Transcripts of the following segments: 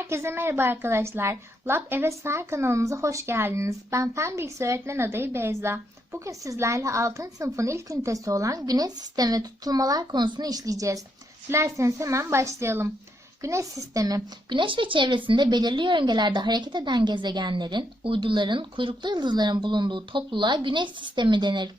Herkese merhaba arkadaşlar. Lab Evet Sar kanalımıza hoş geldiniz. Ben Fen Bilgisi Öğretmen adayı Beyza. Bugün sizlerle 6. sınıfın ilk ünitesi olan Güneş Sistemi ve Tutulmalar konusunu işleyeceğiz. Dilerseniz hemen başlayalım. Güneş sistemi, güneş ve çevresinde belirli yörüngelerde hareket eden gezegenlerin, uyduların, kuyruklu yıldızların bulunduğu topluluğa güneş sistemi denir.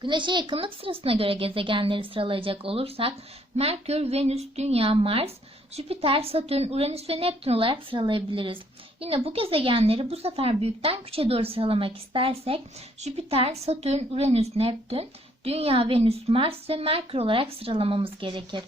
Güneşe yakınlık sırasına göre gezegenleri sıralayacak olursak Merkür, Venüs, Dünya, Mars, Jüpiter, Satürn, Uranüs ve Neptün olarak sıralayabiliriz. Yine bu gezegenleri bu sefer büyükten küçüğe doğru sıralamak istersek Jüpiter, Satürn, Uranüs, Neptün, Dünya, Venüs, Mars ve Merkür olarak sıralamamız gerekir.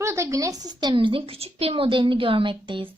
Burada Güneş sistemimizin küçük bir modelini görmekteyiz.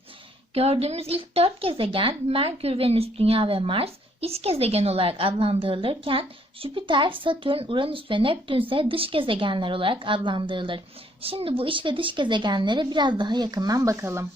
Gördüğümüz ilk dört gezegen Merkür, Venüs, Dünya ve Mars iç gezegen olarak adlandırılırken Jüpiter, Satürn, Uranüs ve Neptün ise dış gezegenler olarak adlandırılır. Şimdi bu iç ve dış gezegenlere biraz daha yakından bakalım.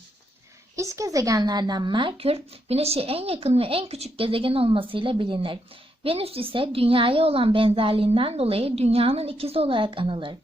İç gezegenlerden Merkür, Güneş'e en yakın ve en küçük gezegen olmasıyla bilinir. Venüs ise Dünya'ya olan benzerliğinden dolayı Dünya'nın ikizi olarak anılır.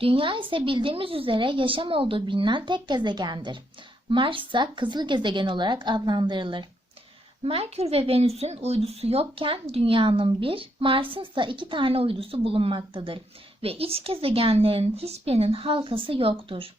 Dünya ise bildiğimiz üzere yaşam olduğu bilinen tek gezegendir. Mars ise kızıl gezegen olarak adlandırılır. Merkür ve Venüs'ün uydusu yokken Dünya'nın bir, Mars'ın ise iki tane uydusu bulunmaktadır ve iç gezegenlerin hiçbirinin halkası yoktur.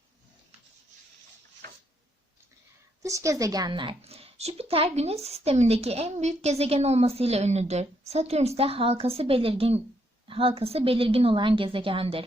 Dış gezegenler Jüpiter Güneş sistemindeki en büyük gezegen olmasıyla ünlüdür. Satürn ise halkası belirgin halkası belirgin olan gezegendir.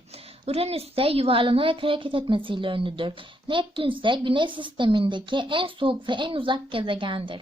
Uranüs ise yuvarlanarak hareket etmesiyle ünlüdür. Neptün ise Güneş sistemindeki en soğuk ve en uzak gezegendir.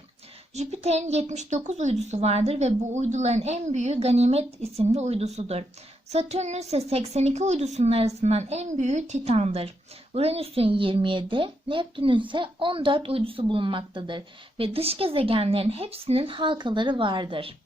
Jüpiter'in 79 uydusu vardır ve bu uyduların en büyüğü Ganimet isimli uydusudur. Satürn'ün ise 82 uydusunun arasından en büyüğü Titan'dır. Uranüs'ün 27, Neptün'ün ise 14 uydusu bulunmaktadır ve dış gezegenlerin hepsinin halkaları vardır.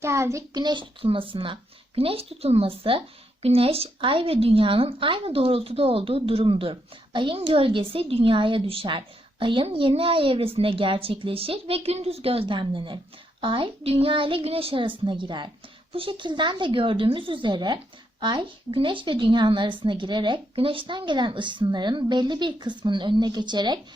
Geldik güneş tutulmasına. Güneş tutulması Güneş, ay ve dünyanın aynı doğrultuda olduğu durumdur. Ayın gölgesi dünyaya düşer. Ayın yeni ay evresinde gerçekleşir ve gündüz gözlemlenir. Ay, dünya ile güneş arasına girer. Bu şekilden de gördüğümüz üzere ay, güneş ve dünyanın arasına girerek güneşten gelen ışınların belli bir kısmının önüne geçerek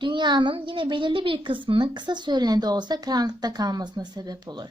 dünyanın yine belirli bir kısmının kısa süreliğine de olsa karanlıkta kalmasına sebep olur.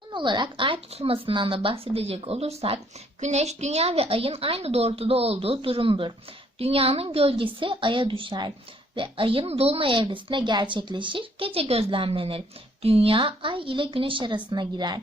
Son olarak ay tutulmasından da bahsedecek olursak, Güneş, Dünya ve Ay'ın aynı doğrultuda olduğu durumdur. Dünyanın gölgesi Ay'a düşer ve Ay'ın dolunay evresinde gerçekleşir, gece gözlemlenir. Dünya, Ay ile Güneş arasına girer.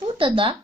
Burada da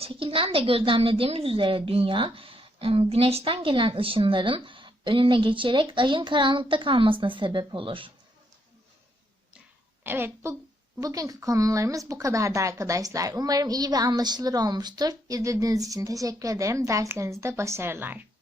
şekilden de gözlemlediğimiz üzere Dünya, Güneşten gelen ışınların önüne geçerek Ay'ın karanlıkta kalmasına sebep olur. Evet, bu Bugünkü konularımız bu kadardı arkadaşlar. Umarım iyi ve anlaşılır olmuştur. İzlediğiniz için teşekkür ederim. Derslerinizde başarılar.